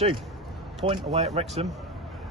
Stu, point away at Wrexham.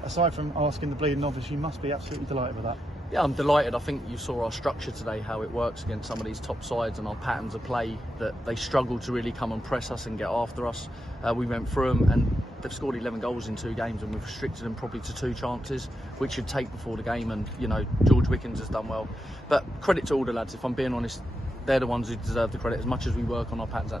Aside from asking the bleeding novice, you must be absolutely delighted with that. Yeah, I'm delighted. I think you saw our structure today, how it works against some of these top sides and our patterns of play that they struggle to really come and press us and get after us. Uh, we went through them and they've scored 11 goals in two games and we've restricted them probably to two chances, which you'd take before the game. And, you know, George Wickens has done well. But credit to all the lads, if I'm being honest, they're the ones who deserve the credit. As much as we work on our patterns out,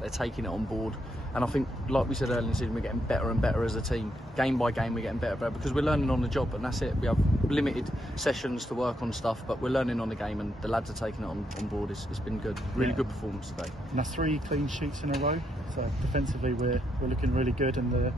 they're taking it on board. And I think, like we said earlier in the season, we're getting better and better as a team. Game by game, we're getting better and better because we're learning on the job, and that's it. We have limited sessions to work on stuff, but we're learning on the game, and the lads are taking it on, on board. It's, it's been good. Really Yeah. good performance today. And that's three clean sheets in a row. So defensively, we're, we're looking really good. And the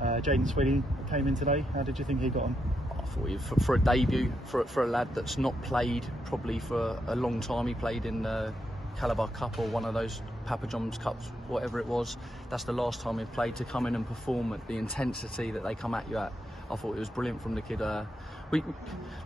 uh, Jaden Sweeney came in today. How did you think he got on? I thought he, for, for a debut, for, for a lad that's not played probably for a long time, he played in the Carabao Cup or one of those Papa John's Cups, whatever it was. That's the last time he played to come in and perform at the intensity that they come at you at. I thought it was brilliant from the kid. Uh, we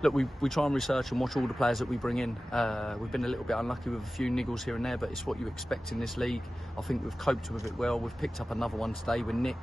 look, we, we try and research and watch all the players that we bring in. Uh, we've been a little bit unlucky with a few niggles here and there, but it's what you expect in this league. I think we've coped with it well. We've picked up another one today with Nick.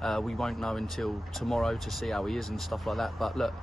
Uh, we won't know until tomorrow to see how he is and stuff like that. But look,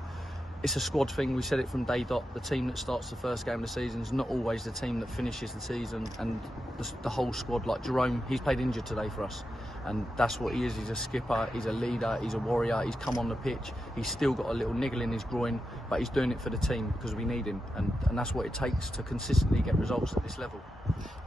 it's a squad thing. We said it from day dot. The team that starts the first game of the season is not always the team that finishes the season, and the, the whole squad. Like Jerome, he's played injured today for us, and that's what he is. He's a skipper. He's a leader. He's a warrior. He's come on the pitch. He's still got a little niggle in his groin, but he's doing it for the team because we need him, and, and that's what it takes to consistently get results at this level.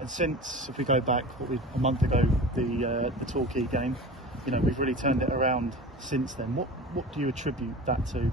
And since, if we go back, we a month ago, the uh, the Torquay game, you know, we've really turned it around since then. What what do you attribute that to?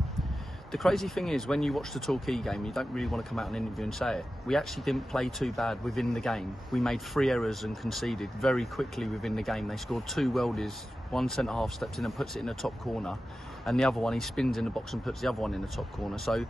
The crazy thing is, when you watch the Torquay game, you don't really want to come out and interview and say it. We actually didn't play too bad within the game. We made three errors and conceded very quickly within the game. They scored two weldies. One centre half steps in and puts it in the top corner, and the other one he spins in the box and puts the other one in the top corner. So,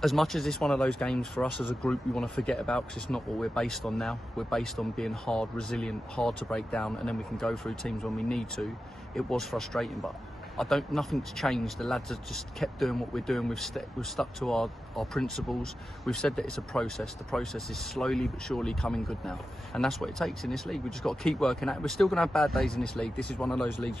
as much as it's one of those games for us as a group we want to forget about because it's not what we're based on now. We're based on being hard, resilient, hard to break down, and then we can go through teams when we need to. It was frustrating, but I don't. Nothing's changed. The lads have just kept doing what we're doing. We've, st- we've stuck to our, our principles. We've said that it's a process. The process is slowly but surely coming good now, and that's what it takes in this league. We've just got to keep working at it. We're still going to have bad days in this league. This is one of those leagues.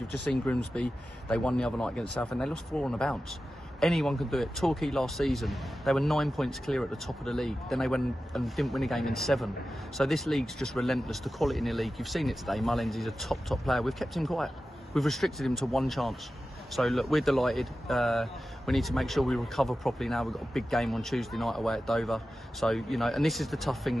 You've just seen Grimsby. They won the other night against South, and they lost four on a bounce. Anyone can do it. Torquay last season, they were nine points clear at the top of the league. Then they went and didn't win a game in seven. So this league's just relentless. The quality in the league, you've seen it today. Mullins, he's a top, top player. We've kept him quiet. We've restricted him to one chance. So look, we're delighted. Uh, we need to make sure we recover properly now. We've got a big game on Tuesday night away at Dover. So you know, and this is the tough thing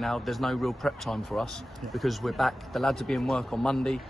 now. There's no real prep time for us because we're back. The lads are being work on Monday,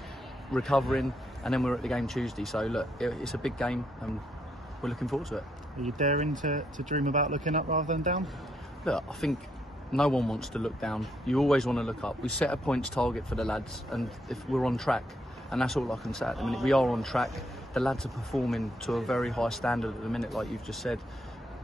recovering, and then we're at the game Tuesday. So look, it, it's a big game, and we're looking forward to it. Are you daring to, to dream about looking up rather than down? Look, I think no one wants to look down. You always want to look up. We set a points target for the lads, and if we're on track, and that's all I can say at the minute. We are on track. The lads are performing to a very high standard at the minute, like you've just said.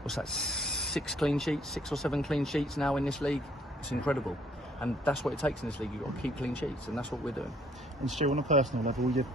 What's that? Six clean sheets, six or seven clean sheets now in this league. It's incredible, and that's what it takes in this league. You've got to keep clean sheets, and that's what we're doing. And Stu, on a personal level, you're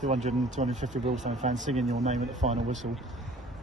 200 and 250 Wealdstone fans singing your name at the final whistle.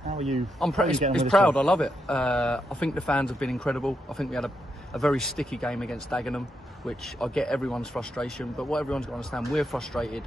How are you? I'm how pr- are you it's, it's proud. job? I love it. Uh, I think the fans have been incredible. I think we had a, a very sticky game against Dagenham, which I get everyone's frustration. But what everyone's got to understand, we're frustrated.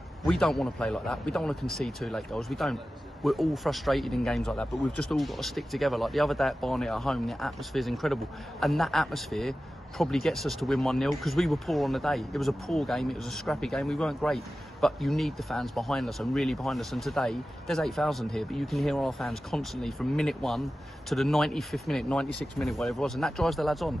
We don't want to play like that. We don't want to concede two late goals. We don't. We're all frustrated in games like that, but we've just all got to stick together. Like the other day at Barnet at home, the atmosphere is incredible, and that atmosphere probably gets us to win 1 0 because we were poor on the day. It was a poor game, it was a scrappy game, we weren't great. But you need the fans behind us and really behind us. And today, there's 8,000 here, but you can hear our fans constantly from minute one to the 95th minute, 96th minute, whatever it was. And that drives the lads on.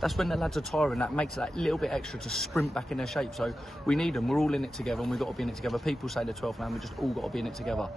That's when the lads are tiring. That makes that little bit extra to sprint back in their shape. So we need them. We're all in it together and we've got to be in it together. People say the 12th man, we've just all got to be in it together.